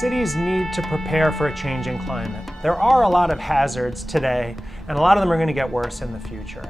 Cities need to prepare for a changing climate. There are a lot of hazards today, and a lot of them are going to get worse in the future.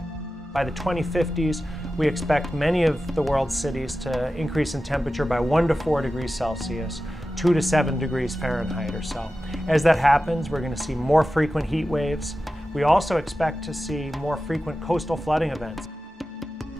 By the 2050s, we expect many of the world's cities to increase in temperature by 1 to 4 degrees Celsius, 2 to 7 degrees Fahrenheit or so. As that happens, we're going to see more frequent heat waves. We also expect to see more frequent coastal flooding events.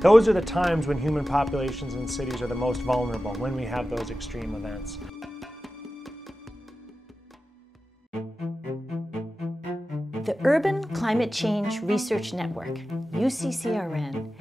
Those are the times when human populations in cities are the most vulnerable, when we have those extreme events. The Urban Climate Change Research Network, UCCRN,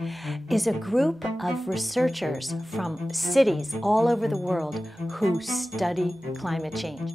is a group of researchers from cities all over the world who study climate change.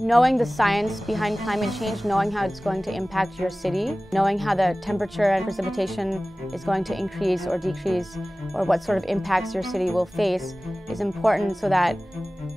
Knowing the science behind climate change, knowing how it's going to impact your city, knowing how the temperature and precipitation is going to increase or decrease, or what sort of impacts your city will face is important so that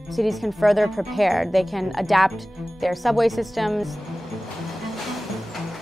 cities can further prepare. They can adapt their subway systems,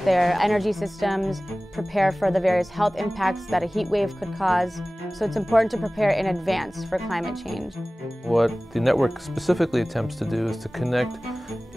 their energy systems, prepare for the various health impacts that a heat wave could cause. So it's important to prepare in advance for climate change. What the network specifically attempts to do is to connect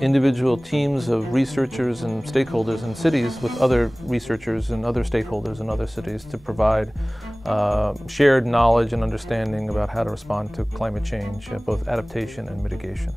individual teams of researchers and stakeholders in cities with other researchers and other stakeholders in other cities to provide uh, shared knowledge and understanding about how to respond to climate change, uh, both adaptation and mitigation.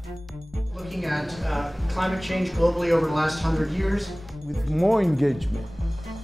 Looking at uh, climate change globally over the last hundred years, with more engagement,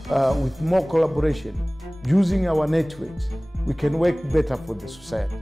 uh, with more collaboration, using our networks, we can work better for the society.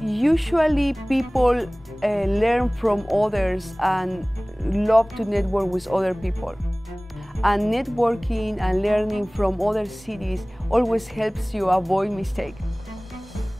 Usually people uh, learn from others and love to network with other people. And networking and learning from other cities always helps you avoid mistakes.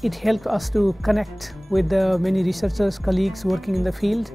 It helped us to connect with the many researchers, colleagues working in the field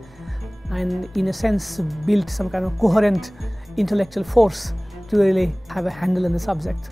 and in a sense build some kind of coherent intellectual force to really have a handle on the subject.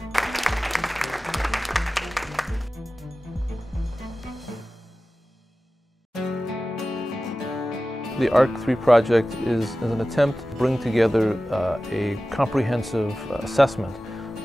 The ARC3 project is, is, an attempt to bring together uh, a comprehensive assessment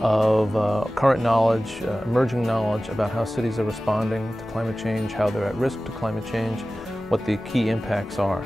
of uh, current knowledge, uh, emerging knowledge about how cities are responding to climate change, how they're at risk to climate change, what the key impacts are.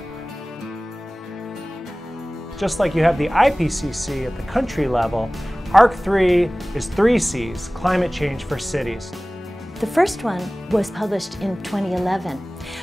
Just like you have the IPCC at the country level, ARC3 is three C's, climate change for cities. The first one was published in 2011,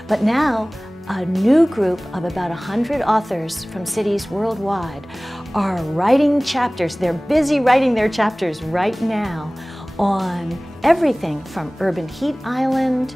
but now a new group of about 100 authors from cities worldwide are writing chapters. They're busy writing their chapters right now on everything from urban heat island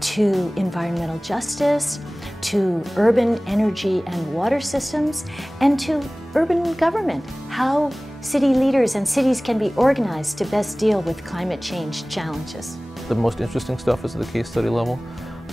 to environmental justice, to urban energy and water systems, and to urban government, how city leaders and cities can be organized to best deal with climate change challenges. The most interesting stuff is at the case study level.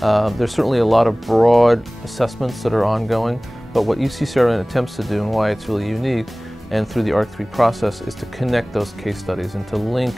Uh, there's certainly a lot of broad assessments that are ongoing, but what UCCRN attempts to do and why it's really unique and through the ARC3 process is to connect those case studies and to link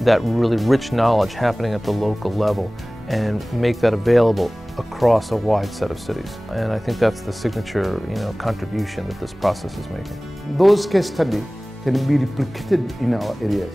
that really rich knowledge happening at the local level and make that available across a wide set of cities. And I think that's the signature you know, contribution that this process is making. Those case studies can be replicated in our areas.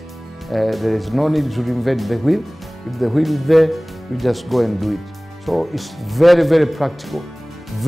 Uh, there is no need to reinvent the wheel. If the wheel is there, you just go and do it. So it's very, very practical,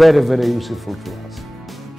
very, very useful to us.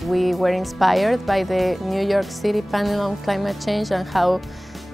We were inspired by the New York City panel on climate change and how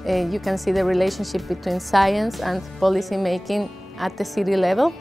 uh, you can see the relationship between science and policy making at the city level,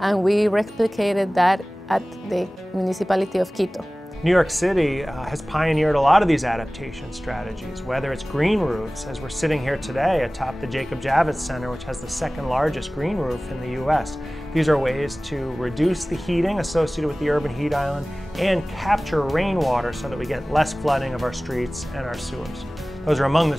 and we replicated that at the municipality of Quito. New York City uh, has pioneered a lot of these adaptation strategies, whether it's green roofs, as we're sitting here today atop the Jacob Javits Center, which has the second largest green roof in the US. These are ways to reduce the heating associated with the urban heat island and capture rainwater so that we get less flooding of our streets and our sewers. Those are among the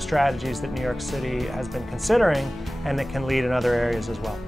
strategies that New York City has been considering and that can lead in other areas as well.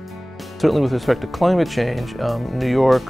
Certainly with respect to climate change, um, New York,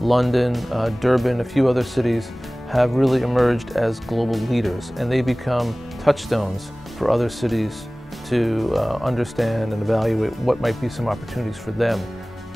London, uh, Durban, a few other cities have really emerged as global leaders and they become touchstones for other cities to uh, understand and evaluate what might be some opportunities for them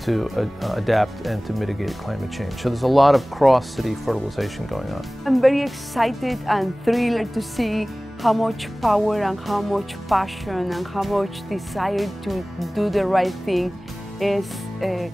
to uh, adapt and to mitigate climate change. So there's a lot of cross-city fertilization going on. I'm very excited and thrilled to see how much power and how much passion and how much desire to do the right thing is uh,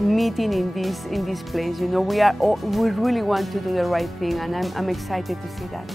meeting in this in this place. You know, we are all, we really want to do the right thing, and I'm, I'm excited to see that.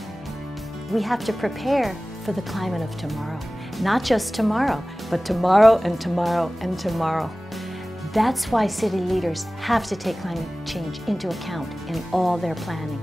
We have to prepare for the climate of tomorrow. Not just tomorrow, but tomorrow and tomorrow and tomorrow. That's why city leaders have to take climate change into account in all their planning.